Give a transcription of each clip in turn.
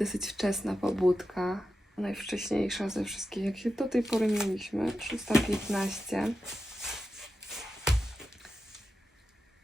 dosyć wczesna pobudka. Najwcześniejsza ze wszystkich, jak się do tej pory mieliśmy. 6.15.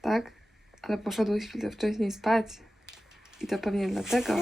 Tak? Ale poszedłeś chwilę wcześniej spać. I to pewnie dlatego.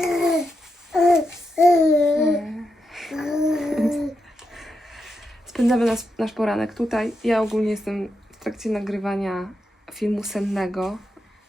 Spędzamy nas, nasz poranek tutaj. Ja ogólnie jestem w trakcie nagrywania filmu sennego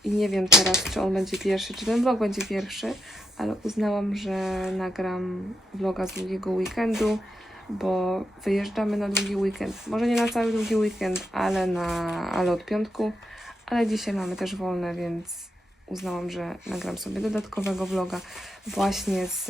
i nie wiem teraz, czy on będzie pierwszy, czy ten vlog będzie pierwszy, ale uznałam, że nagram vloga z długiego weekendu, bo wyjeżdżamy na długi weekend. Może nie na cały długi weekend, ale, na, ale od piątku. Ale dzisiaj mamy też wolne, więc uznałam, że nagram sobie dodatkowego vloga właśnie z,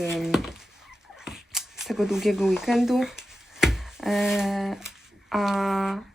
z tego długiego weekendu. E, a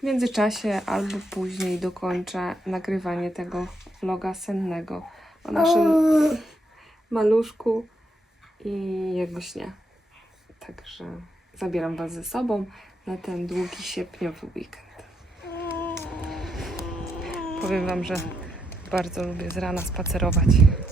w międzyczasie albo później dokończę nagrywanie tego vloga sennego o naszym maluszku i jego śnie. Także zabieram Was ze sobą na ten długi sierpniowy weekend. Powiem Wam, że bardzo lubię z rana spacerować.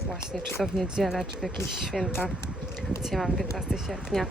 Właśnie, czy to w niedzielę, czy w jakieś święta. Dzisiaj mam 15 sierpnia,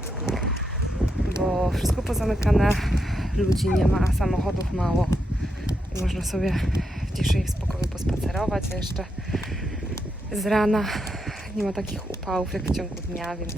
bo wszystko pozamykane, ludzi nie ma, samochodów mało. Można sobie w ciszy i w spokoju pospacerować, a jeszcze z rana nie ma takich upałów jak w ciągu dnia, więc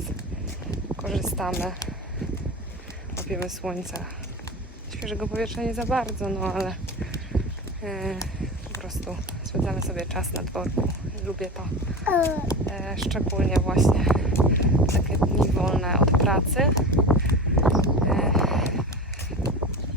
korzystamy. Łapiemy słońca. Świeżego powietrza nie za bardzo, no ale e, po prostu spędzamy sobie czas na dworku. Lubię to. E, szczególnie właśnie takie dni wolne od pracy. E,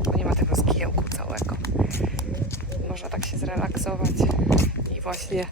bo nie ma tego zgiełku całego. Można tak się zrelaksować i właśnie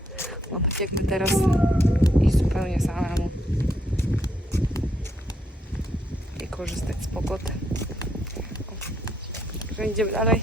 o tak jakby teraz i zupełnie samemu i korzystać z pogody. Także idziemy dalej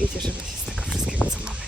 i cieszymy się z tego wszystkiego, co mamy.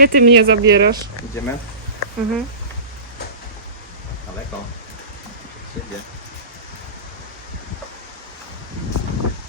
Gdzie ty mnie zabierasz? Idziemy? Mhm. Daleko. Siebie.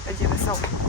Będzie wesoło.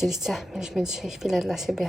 Widzieliście, mieliśmy dzisiaj chwilę dla siebie.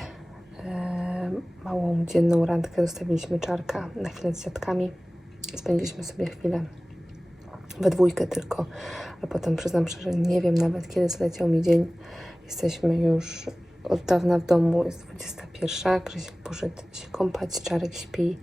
e, małą dzienną randkę. Zostawiliśmy czarka na chwilę z dziadkami. Spędziliśmy sobie chwilę we dwójkę tylko, a potem przyznam szczerze, nie wiem nawet kiedy zleciał mi dzień. Jesteśmy już od dawna w domu, jest 21. Krzysiek poszedł się kąpać, Czarek śpi,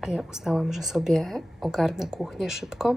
a ja uznałam, że sobie ogarnę kuchnię szybko,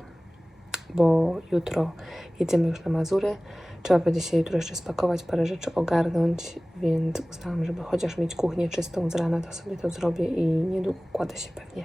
bo jutro jedziemy już na Mazury. Trzeba będzie się jutro jeszcze spakować, parę rzeczy ogarnąć, więc uznałam, żeby chociaż mieć kuchnię czystą z rana, to sobie to zrobię i niedługo kładę się pewnie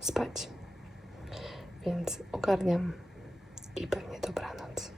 spać. Więc ogarniam i pewnie dobranoc.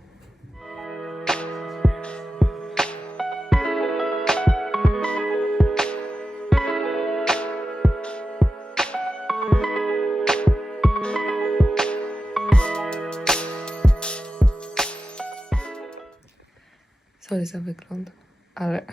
Sorry za wygląd, ale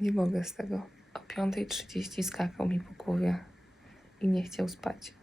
nie mogę z tego. O 5.30 skakał mi po głowie i nie chciał spać.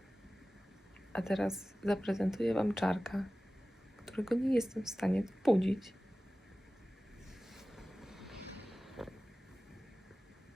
A teraz zaprezentuję Wam czarka, którego nie jestem w stanie budzić.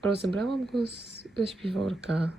Rozebrałam go z, ze śpiworka.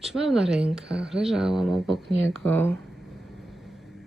Trzymałam na rękach, leżałam obok niego.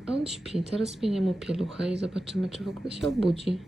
A on śpi. Teraz zmienię mu pieluchę i zobaczymy, czy w ogóle się obudzi.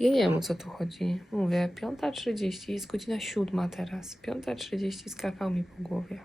Ja nie wiem, o co tu chodzi. Mówię, 5.30, jest godzina 7 teraz. 5.30 skakał mi po głowie.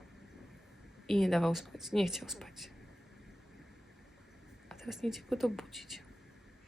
I nie dawał spać. Nie chciał spać. A teraz nie idzie go dobudzić.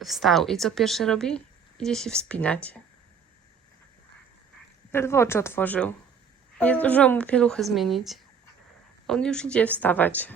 Wstał i co pierwszy robi? Idzie się wspinać. Ledwo oczy otworzył. Nie zdążyłam mu pieluchy zmienić. On już idzie wstawać.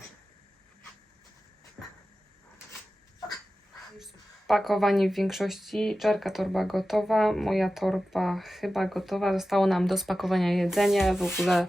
Pakowanie w większości. Czarka torba gotowa. Moja torba chyba gotowa. Zostało nam do spakowania jedzenie. W ogóle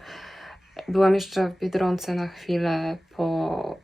byłam jeszcze w Biedronce na chwilę po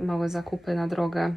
y, małe zakupy na drogę.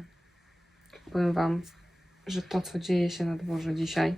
Powiem Wam, że to, co dzieje się na dworze dzisiaj,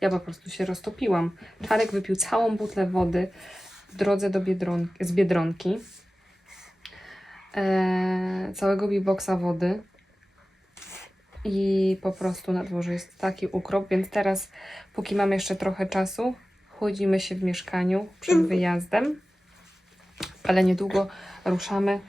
ja po prostu się roztopiłam. Czarek wypił całą butlę wody w drodze do Biedronki, z Biedronki. Eee, całego biboksa wody. I po prostu na dworze jest taki ukrop, więc teraz, póki mam jeszcze trochę czasu, chłodzimy się w mieszkaniu przed wyjazdem. Ale niedługo ruszamy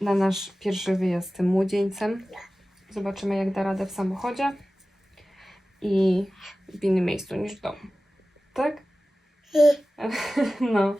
na nasz pierwszy wyjazd z tym młodzieńcem. Zobaczymy, jak da radę w samochodzie i w innym miejscu niż w domu. Tak? No.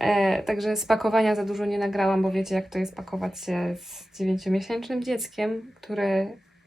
E, także spakowania za dużo nie nagrałam, bo wiecie, jak to jest pakować się z dziewięciomiesięcznym dzieckiem, które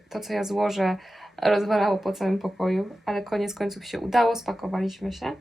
to, co ja złożę, rozwalało po całym pokoju, ale koniec końców się udało, spakowaliśmy się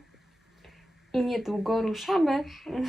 i niedługo ruszamy.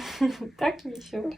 tak, Misiu?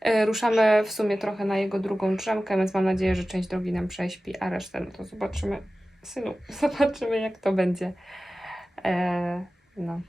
E, Ruszamy w sumie trochę na jego drugą drzemkę, więc mam nadzieję, że część drogi nam prześpi, a resztę no to zobaczymy. Synu, zobaczymy jak to będzie. E, no.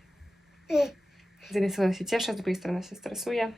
Z jednej strony się cieszę, z drugiej strony się stresuję,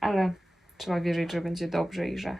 ale trzeba wierzyć, że będzie dobrze i że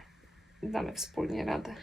damy wspólnie radę.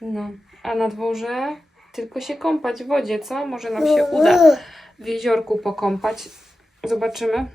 No, a na dworze tylko się kąpać w wodzie, co? Może nam się uda w jeziorku pokąpać. Zobaczymy.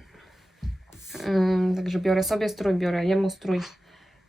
Ym, także biorę sobie strój, biorę jemu strój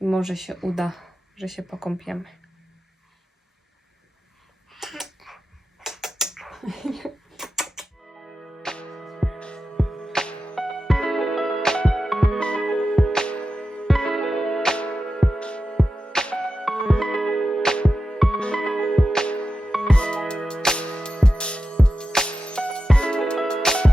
może się uda, że się pokąpiemy.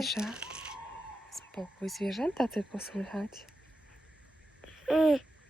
Cisza. Spokój, zwierzęta tylko słychać.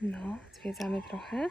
No, zwiedzamy trochę.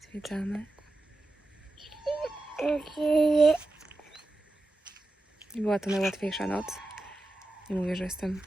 Zwiedzamy. Była to najłatwiejsza noc. Nie mówię, że jestem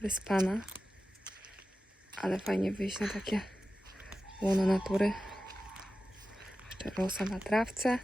wyspana, ale fajnie wyjść na takie łono natury. Jeszcze rosa na trawce.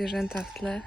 Zwierzęta w tle.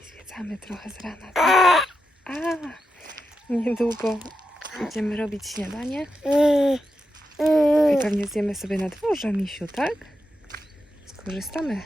I zwiedzamy trochę z rana. tak? A, niedługo idziemy robić śniadanie. I pewnie zjemy sobie na dworze, misiu, tak? Skorzystamy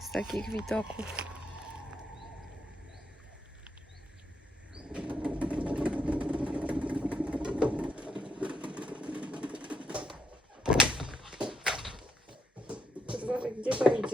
z takich widoków.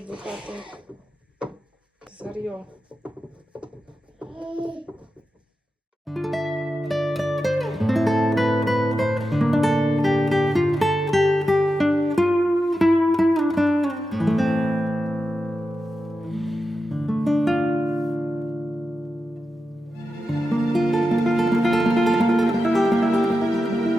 Gdzie tam idziesz do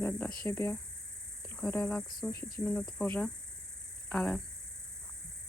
chwilę dla siebie, trochę relaksu, siedzimy na dworze, ale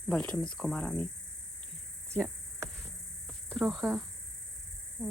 walczymy z komarami. Ja trochę yy,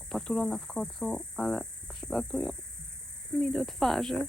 opatulona w kocu, ale przylatują mi do twarzy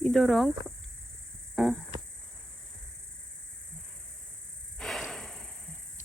i do rąk. O.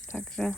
Także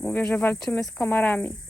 Mówię, że walczymy z komarami.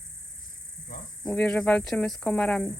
Mówię, że walczymy z komarami.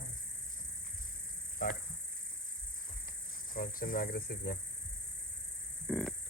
tak. Walczymy agresywnie.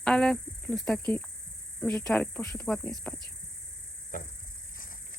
Ale plus taki, że Czarek poszedł ładnie spać. Tak.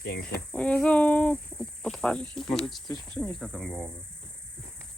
Pięknie. O Jezu, po twarzy się. Może ci coś przynieść na tą głowę.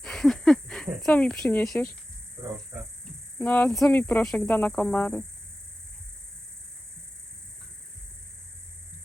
Co mi przyniesiesz? Proszę. No, a co mi proszek da na komary?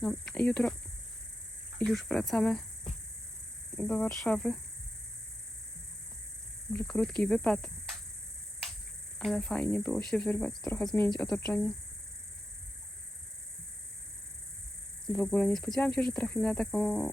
No, jutro już wracamy do Warszawy. Może krótki wypad, ale fajnie było się wyrwać, trochę zmienić otoczenie. W ogóle nie spodziewałam się, że trafimy na taką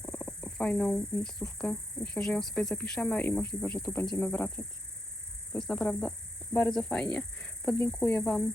fajną miejscówkę. Myślę, że ją sobie zapiszemy i możliwe, że tu będziemy wracać. To jest naprawdę bardzo fajnie. Podlinkuję Wam,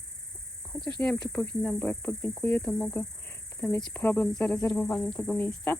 chociaż nie wiem, czy powinnam, bo jak podlinkuję, to mogę potem mieć problem z zarezerwowaniem tego miejsca,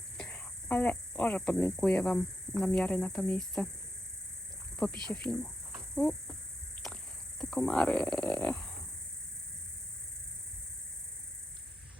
ale może podlinkuję Wam namiary na to miejsce w opisie filmu. U, te komary.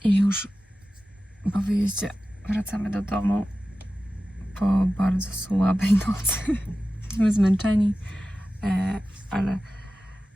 I już po wyjeździe wracamy do domu po bardzo słabej nocy. Jesteśmy zmęczeni, e, ale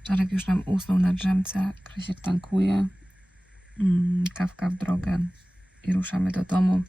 Czarek już nam usnął na drzemce. Krzysiek tankuje. Mm, kawka w drogę i ruszamy do domu.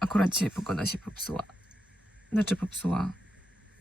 Akurat dzisiaj pogoda się popsuła. Znaczy popsuła.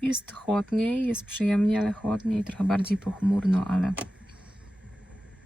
Jest chłodniej, jest przyjemnie, ale chłodniej, trochę bardziej pochmurno, ale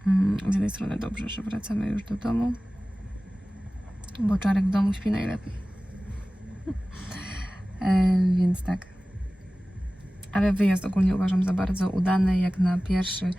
mm, z jednej strony dobrze, że wracamy już do domu, bo Czarek w domu śpi najlepiej. E, więc tak. Ale wyjazd ogólnie uważam za bardzo udany, jak na pierwszy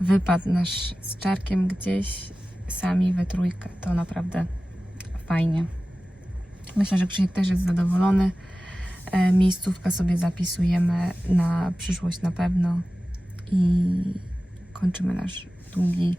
wypad nasz z Czarkiem gdzieś sami we trójkę. To naprawdę fajnie. Myślę, że Krzysiek też jest zadowolony. E, Miejscówkę sobie zapisujemy na przyszłość na pewno i kończymy nasz długi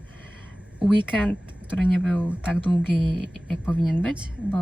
weekend, który nie był tak długi, jak powinien być, bo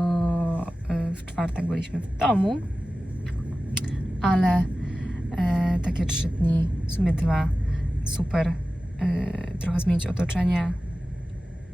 e, w czwartek byliśmy w domu, ale e, takie trzy dni, w sumie dwa, super. Trochę zmienić otoczenie,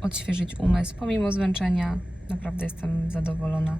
odświeżyć umysł, pomimo zmęczenia. Naprawdę jestem zadowolona.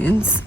Więc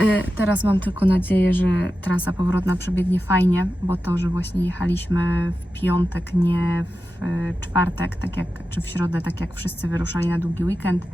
e, teraz mam tylko nadzieję, że trasa powrotna przebiegnie fajnie, bo to, że właśnie jechaliśmy w piątek, nie w e, czwartek, tak jak, czy w środę, tak jak wszyscy wyruszali na długi weekend,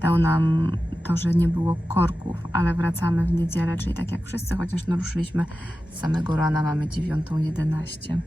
dało nam to, że nie było korków, ale wracamy w niedzielę, czyli tak jak wszyscy, chociaż naruszyliśmy z samego rana, mamy 9.11.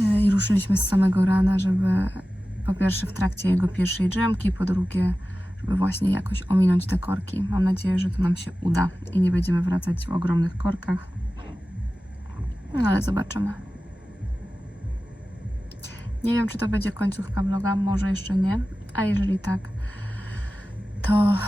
E, I ruszyliśmy z samego rana, żeby po pierwsze w trakcie jego pierwszej drzemki, po drugie, żeby właśnie jakoś ominąć te korki. Mam nadzieję, że to nam się uda i nie będziemy wracać w ogromnych korkach. No ale zobaczymy. Nie wiem, czy to będzie końcówka vloga, może jeszcze nie. A jeżeli tak, to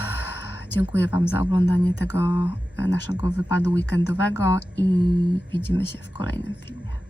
dziękuję Wam za oglądanie tego e, naszego wypadu weekendowego i widzimy się w kolejnym filmie.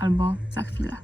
Albo za chwilę.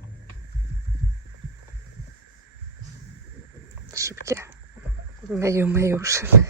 Szybkie. Myju, myju, szyby.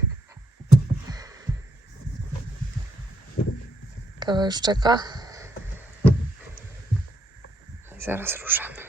Kawa już czeka. I zaraz ruszamy.